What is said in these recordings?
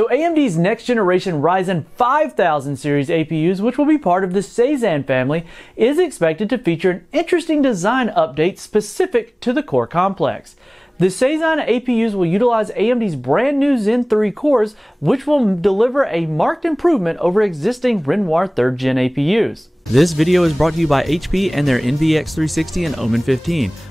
So AMD's next generation Ryzen 5000 series APUs, which will be part of the Cezanne family, is expected to feature an interesting design update specific to the core complex. The Cezanne APUs will utilize AMD's brand new Zen 3 cores, which will deliver a marked improvement over existing Renoir 3rd gen APUs. This video is brought to you by HP and their Envy X360 and Omen 15.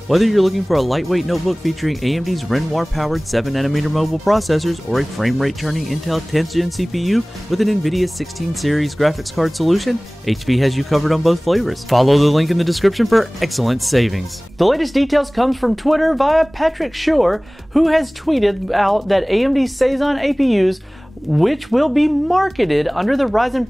Whether you're looking for a lightweight notebook featuring AMD's Renoir powered 7nm mobile processors or a frame rate churning Intel 10th gen CPU with an NVIDIA 16 series graphics card solution, HP has you covered on both flavors. Follow the link in the description for excellent savings. The latest details comes from Twitter via Patrick Schur, who has tweeted out that AMD Cezanne APUs which will be marketed under the Ryzen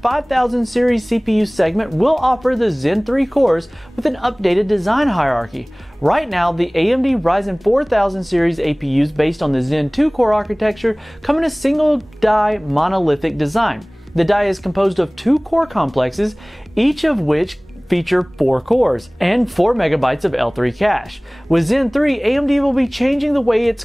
5000 series CPU segment, will offer the Zen 3 cores with an updated design hierarchy. Right now, the AMD Ryzen 4000 series APUs based on the Zen 2 core architecture come in a single die monolithic design. The die is composed of two core complexes, each of which feature 4 cores and 4 megabytes of L3 cache. With Zen 3, AMD will be changing the way its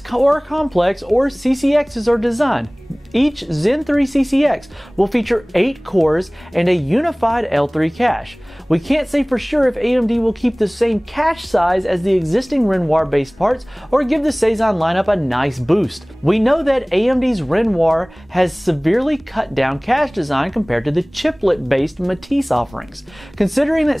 core complex or CCXs are designed. Each Zen 3 CCX will feature 8 cores and a unified L3 cache. We can't say for sure if AMD will keep the same cache size as the existing Renoir based parts or give the Cezanne lineup a nice boost. We know that AMD's Renoir has severely cut down cache design compared to the chiplet based Matisse offerings. Considering that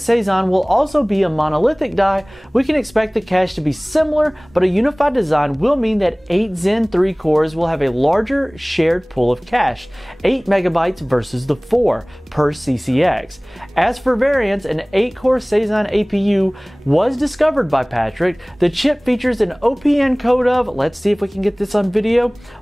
Cezanne will also be a monolithic die, we can expect the cache to be similar, but a unified design will mean that 8 Zen 3 cores will have a larger shared pool of cache, 8 megabytes versus the 4 per CCX. As for variants, an 8-core Cezanne APU was discovered by Patrick. The chip features an OPN code of, let's see if we can get this on video,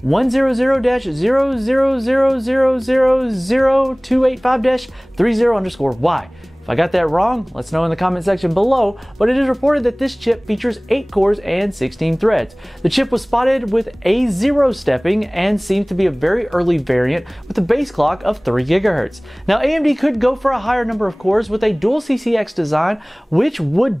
100-000000285-30 underscore Y. If I got that wrong, let's know in the comment section below, but it is reported that this chip features 8 cores and 16 threads. The chip was spotted with A0 stepping and seems to be a very early variant with a base clock of 3 GHz. Now AMD could go for a higher number of cores with a dual CCX design, which would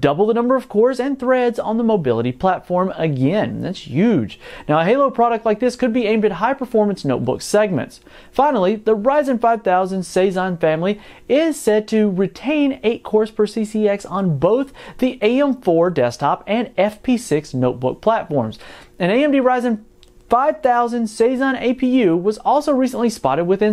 double the number of cores and threads on the mobility platform again. That's huge. Now a Halo product like this could be aimed at high performance notebook segments. Finally, the Ryzen 5000 Cezanne family is said to retain 8 cores per CCX on both the AM4 desktop and FP6 notebook platforms. An AMD Ryzen 5000 Cezanne APU was also recently spotted within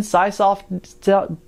Cysoft,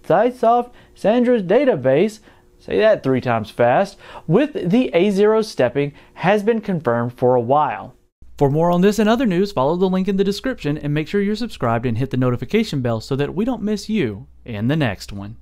SiSoft Sandra's database say that three times fast, with the A0 stepping has been confirmed for a while. For more on this and other news, follow the link in the description and make sure you're subscribed and hit the notification bell so that we don't miss you in the next one.